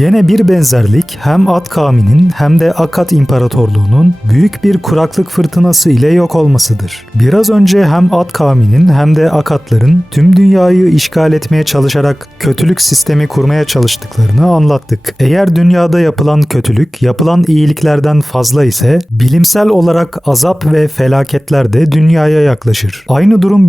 Gene bir benzerlik hem Ad kavminin hem de Akat İmparatorluğu'nun büyük bir kuraklık fırtınası ile yok olmasıdır. Biraz önce hem Ad kavminin hem de Akatların tüm dünyayı işgal etmeye çalışarak kötülük sistemi kurmaya çalıştıklarını anlattık. Eğer dünyada yapılan kötülük yapılan iyiliklerden fazla ise bilimsel olarak azap ve felaketler de dünyaya yaklaşır. Aynı durum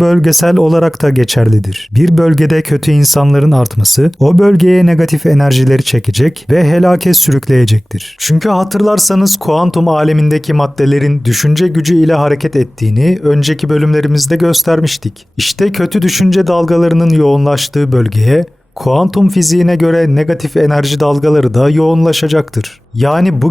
bölgesel olarak da geçerlidir. Bir bölgede kötü insanların artması o bölgeye negatif enerjileri çekecek ve helake sürükleyecektir. Çünkü hatırlarsanız kuantum alemindeki maddelerin düşünce gücü ile hareket ettiğini önceki bölümlerimizde göstermiştik. İşte kötü düşünce dalgalarının yoğunlaştığı bölgeye Kuantum fiziğine göre negatif enerji dalgaları da yoğunlaşacaktır. Yani bu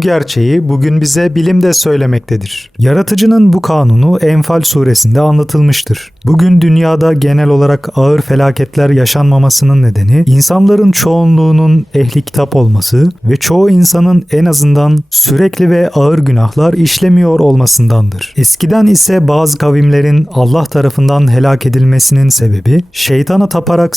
gerçeği bugün bize bilim de söylemektedir. Yaratıcının bu kanunu Enfal suresinde anlatılmıştır. Bugün dünyada genel olarak ağır felaketler yaşanmamasının nedeni insanların çoğunluğunun ehli kitap olması ve çoğu insanın en azından sürekli ve ağır günahlar işlemiyor olmasındandır. Eskiden ise bazı kavimlerin Allah tarafından helak edilmesinin sebebi şeytana taparak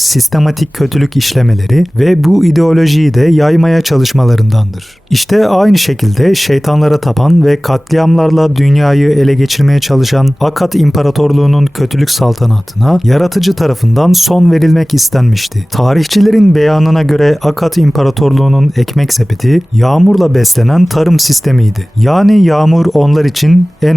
sistematik kötülük işlemeleri ve bu ideolojiyi de yaymaya çalışmalarındandır. İşte aynı şekilde şeytanlara tapan ve katliamlarla dünyayı ele geçirmeye çalışan Akat İmparatorluğu'nun kötülük saltanatına yaratıcı tarafından son verilmek istenmişti. Tarihçilerin beyanına göre Akat İmparatorluğu'nun ekmek sepeti yağmurla beslenen tarım sistemiydi. Yani yağmur onlar için en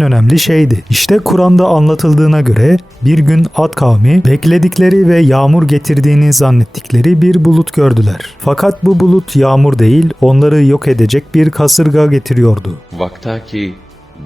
önemli şeydi. İşte Kur'an'da anlatıldığına göre bir gün Ad kavmi bekledikleri ve yağmur getirdiğini zannettikleri bir bulut gördüler. Fakat bu bulut yağmur değil, onları yok edecek bir kasırga getiriyordu. Vaktaki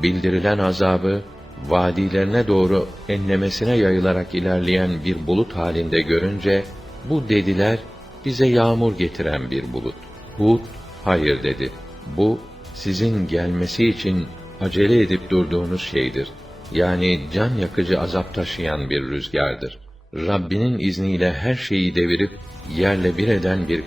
bildirilen azabı vadilerine doğru enlemesine yayılarak ilerleyen bir bulut halinde görünce bu dediler bize yağmur getiren bir bulut. Hud hayır dedi. Bu sizin gelmesi için acele edip durduğunuz şeydir. Yani can yakıcı azap taşıyan bir rüzgardır. Rabbinin izniyle her şeyi devirip yerle bir eden bir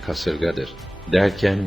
kasırgadır. Derken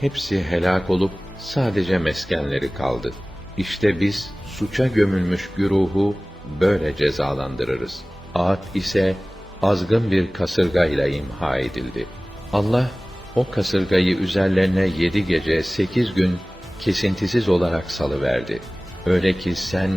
hepsi helak olup sadece meskenleri kaldı. İşte biz suça gömülmüş güruhu böyle cezalandırırız. Ad ise azgın bir kasırga ile imha edildi. Allah o kasırgayı üzerlerine yedi gece sekiz gün kesintisiz olarak salıverdi. Öyle ki sen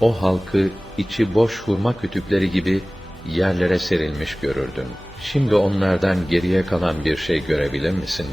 o halkı içi boş hurma kütükleri gibi yerlere serilmiş görürdün. Şimdi onlardan geriye kalan bir şey görebilir misin?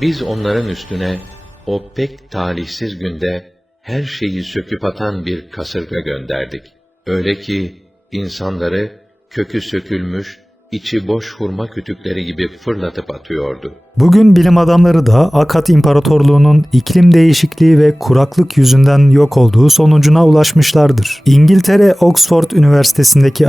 Biz onların üstüne o pek talihsiz günde her şeyi söküp atan bir kasırga gönderdik. Öyle ki insanları kökü sökülmüş, içi boş hurma kütükleri gibi fırlatıp atıyordu. Bugün bilim adamları da Akat İmparatorluğu'nun iklim değişikliği ve kuraklık yüzünden yok olduğu sonucuna ulaşmışlardır. İngiltere Oxford Üniversitesi'ndeki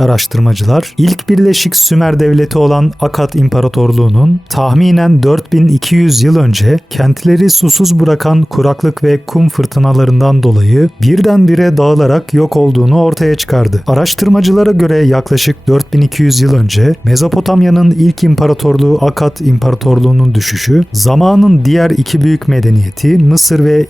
araştırmacılar ilk Birleşik Sümer Devleti olan Akat İmparatorluğu'nun tahminen 4200 yıl önce kentleri susuz bırakan kuraklık ve kum fırtınalarından dolayı birdenbire dağılarak yok olduğunu ortaya çıkardı. Araştırmacılara göre yaklaşık 4200 yıl önce Mezopotamya'nın ilk imparatorluğu Akat İmparatorluğu'nun düşüşü, zamanın diğer iki büyük medeniyeti Mısır ve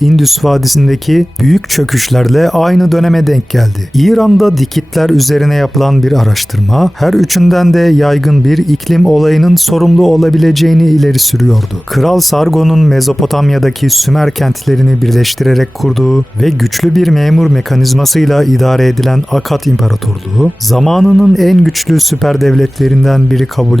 Indus Vadisi'ndeki büyük çöküşlerle aynı döneme denk geldi. İran'da dikitler üzerine yapılan bir araştırma, her üçünden de yaygın bir iklim olayının sorumlu olabileceğini ileri sürüyordu. Kral Sargon'un Mezopotamya'daki Sümer kentlerini birleştirerek kurduğu ve güçlü bir memur mekanizmasıyla idare edilen Akat İmparatorluğu, zamanının en güçlü süper devletlerinden biri kabul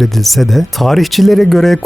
edilse de, tarihçilere göre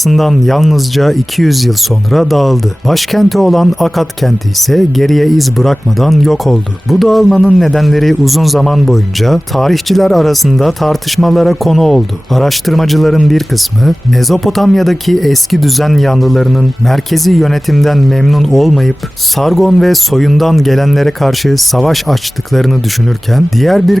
kurulmasından yalnızca 200 yıl sonra dağıldı. Başkenti olan Akat kenti ise geriye iz bırakmadan yok oldu. Bu dağılmanın nedenleri uzun zaman boyunca tarihçiler arasında tartışmalara konu oldu. Araştırmacıların bir kısmı Mezopotamya'daki eski düzen yanlılarının merkezi yönetimden memnun olmayıp Sargon ve soyundan gelenlere karşı savaş açtıklarını düşünürken diğer bir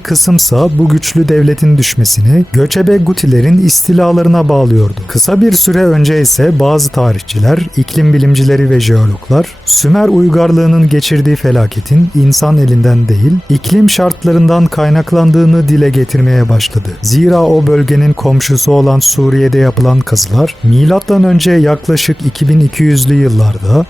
kısımsa bu güçlü devletin düşmesini göçebe Gutilerin istilalarına bağlıyordu. Kısa bir süre önce ise bazı tarihçiler, iklim bilimcileri ve jeologlar Sümer uygarlığının geçirdiği felaketin insan elinden değil, iklim şartlarından kaynaklandığını dile getirmeye başladı. Zira o bölgenin komşusu olan Suriye'de yapılan kazılar milattan önce yaklaşık 2200'lü yıllarda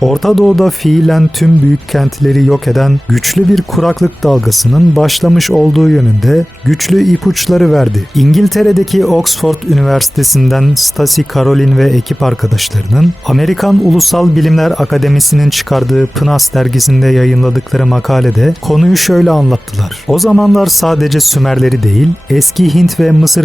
Orta Doğu'da fiilen tüm büyük kentleri yok eden güçlü bir kuraklık dalgasının başlamış olduğu yönünde güçlü ipuçları verdi. İngiltere'deki Oxford Üniversitesi'nden Stacey Caroline ve ekibi ekip arkadaşlarının Amerikan Ulusal Bilimler Akademisi'nin çıkardığı PNAS dergisinde yayınladıkları makalede konuyu şöyle anlattılar. O zamanlar sadece Sümerleri değil, eski Hint ve Mısır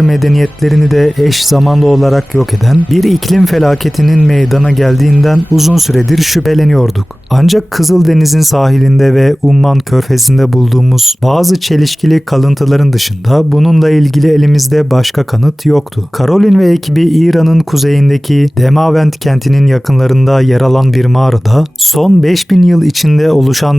medeniyetlerini de eş zamanlı olarak yok eden bir iklim felaketinin meydana geldiğinden uzun süredir şüpheleniyorduk. Ancak Kızıldeniz'in sahilinde ve Umman körfezinde bulduğumuz bazı çelişkili kalıntıların dışında bununla ilgili elimizde başka kanıt yoktu. Karolin ve ekibi İran'ın kuzeyindeki Demavend kentinin yakınlarında yer alan bir mağarada son 5000 yıl içinde oluşan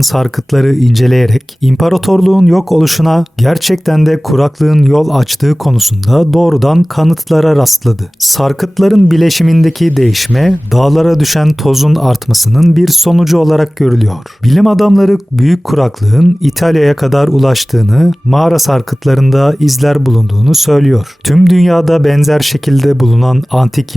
sarkıtları inceleyerek imparatorluğun yok oluşuna gerçekten de kuraklığın yol açtığı konusunda doğrudan kanıtlara rastladı. Sarkıtların bileşimindeki değişme dağlara düşen tozun artmasının bir sonucu olarak görülüyor. Bilim adamları büyük kuraklığın İtalya'ya kadar ulaştığını, mağara sarkıtlarında izler bulunduğunu söylüyor. Tüm dünyada benzer şekilde bulunan antik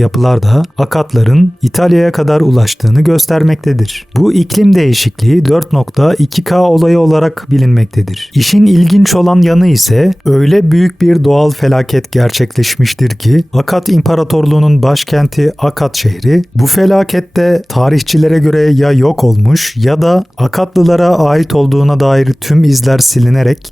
yapılar da Akatların İtalya'ya kadar ulaştığını göstermektedir. Bu iklim değişikliği 4.2K olayı olarak bilinmektedir. İşin ilginç olan yanı ise öyle büyük bir doğal felaket gerçekleşmiştir ki Akat İmparatorluğu'nun başkenti Akat şehri bu felakette tarihçilere göre ya yok olmuş ya da Akatlılara ait olduğuna dair tüm izler silinerek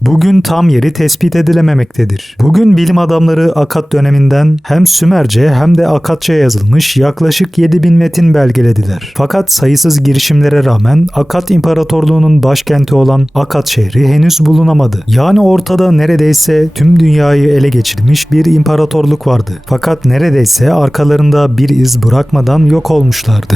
bugün tam yeri tespit edilememektedir. Bugün bilim adamları Akat döneminden hem Sümerce hem de Akatça yazılmış yaklaşık 7000 metin belgelediler. Fakat sayısız girişimlere rağmen Akat İmparatorluğu'nun başkenti olan Akat şehri henüz bulunamadı. Yani ortada neredeyse tüm dünyayı ele geçirmiş bir imparatorluk vardı. Fakat neredeyse arkalarında bir iz bırakmadan yok olmuşlardı.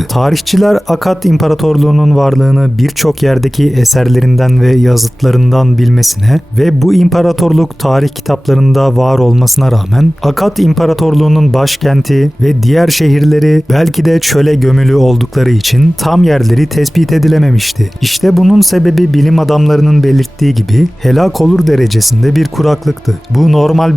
Tarihçiler Akat İmparatorluğu'nun varlığını birçok yerdeki eserlerinden ve yazıtlarından bilmesine ve bu imparatorluk tarih kitaplarında var olmasına rağmen Akat İmparatorluğu'nun başkenti ve diğer şehirleri belki de çöle gömülü oldukları için tam yerleri tespit edilememişti. İşte bunun sebebi bilim adamlarının belirttiği gibi helak olur derecesinde bir kuraklıktı. Bu normal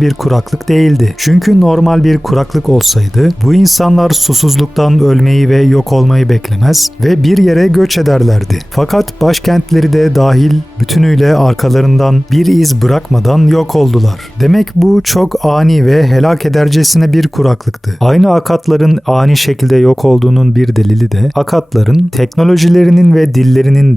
bir kuraklık değildi. Çünkü normal bir kuraklık olsaydı bu insanlar susuzluktan ölmeyi ve yok olmayı beklemez ve bir yere göç ederlerdi. Fakat başkentleri de dahil bütünüyle arkalarından bir iz bırakmadan yok oldular. Demek bu çok ani ve helak edercesine bir kuraklıktı. Aynı Akatların ani şekilde yok olduğunun bir delili de Akatların teknolojilerinin ve dillerinin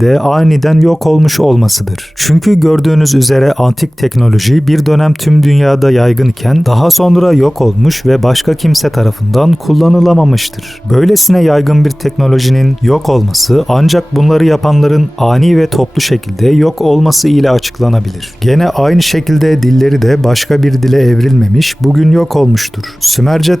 de aniden yok olmuş olmasıdır. Çünkü gördüğünüz üzere antik teknoloji bir dönem tüm dünyada yaygın iken daha sonra yok olmuş ve başka kimse tarafından kullanılamamıştır. Böylesine yaygın bir teknolojinin yok olması ancak bunları yapanların ani ve toplu şekilde yok olması ile açıklanabilir. Gene aynı şekilde dilleri de başka bir dile evrilmemiş, bugün yok olmuştur. Sümerce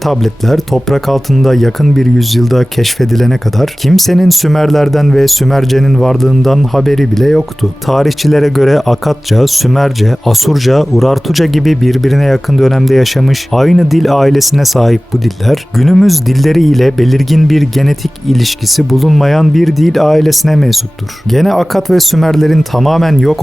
tabletler toprak altında yakın bir yüzyılda keşfedilene kadar kimsenin Sümerlerden ve Sümerce'nin varlığından haberi bile yoktu. Tarihçilere göre Akatça, Sümerce, Asurca, Urartuca gibi birbirine yakın dönemde yaşamış aynı dil ailesine sahip bu diller, günümüz dilleri ile belirgin bir genetik ilişkisi bulunmayan bir dil ailesine mensuptur. Gene Akat ve Sümerlerin tamamen yok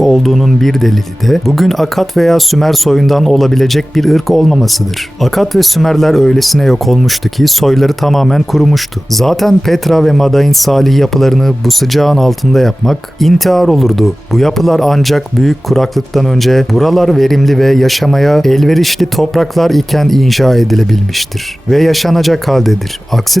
olduğunun bir delili de bugün Akat veya Sümer soyundan olabilecek bir ırk olmamasıdır. Akat ve Sümerler öylesine yok olmuştu ki soyları tamamen kurumuştu. Zaten Petra ve Madain salih yapılarını bu sıcağın altında yapmak intihar olurdu. Bu yapılar ancak büyük kuraklıktan önce buralar verimli ve yaşamaya elverişli topraklar iken inşa edilebilmiştir ve yaşanacak haldedir. Aksi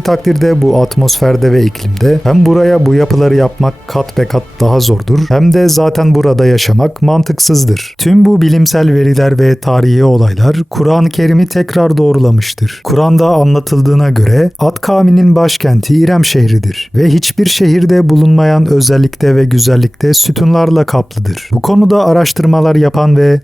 takdirde bu atmosferde ve iklimde hem buraya bu yapıları yapmak kat be kat daha zordur hem de zaten burada yaşamak mantıksızdır. Tüm bu bilimsel veriler ve tarihi olaylar Kur'an-ı Kerim'i tekrar doğrulamıştır. Kur'an'da anlatıldığına göre Ad kavminin başkenti İrem şehridir ve hiçbir şehirde bulunmayan özellikte ve güzellikte sütunlarla kaplıdır. Bu konuda araştırmalar yapan ve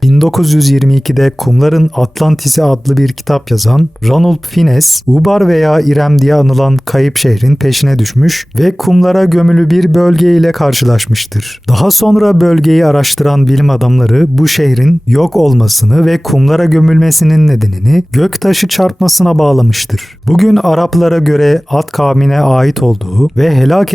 1922'de Kumların Atlantis'i adlı bir kitap yazan Ronald Finnes, Ubar veya İrem diye anılan kayıp şehrin peşine düşmüş ve kumlara gömülü bir bölge ile karşılaşmıştır. Daha sonra bölgeyi araştıran bilim adamları bu şehrin yok olmasını ve kumlara gömülmesinin nedenini göktaşı çarpmasına bağlamıştır. Bugün Araplara göre Ad kavmine ait olduğu ve helak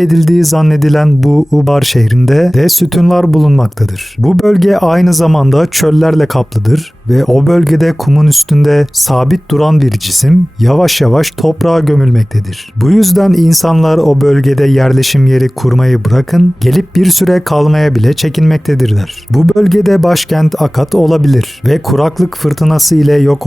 edildiği zannedilen bu Ubar şehrinde de sütunlar bulunmaktadır. Bu bölge aynı zamanda çöllerle kaplıdır ve o bölgede kumun üstünde sabit duran bir cisim yavaş yavaş toprağa gömülmektedir. Bu yüzden insanlar o bölgede yerleşim yeri kurmayı bırakın, gelip bir süre kalmaya bile çekinmektedirler. Bu bölgede başkent Akat olabilir ve kuraklık fırtınası ile yok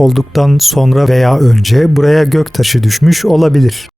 olduktan sonra veya önce buraya göktaşı düşmüş olabilir.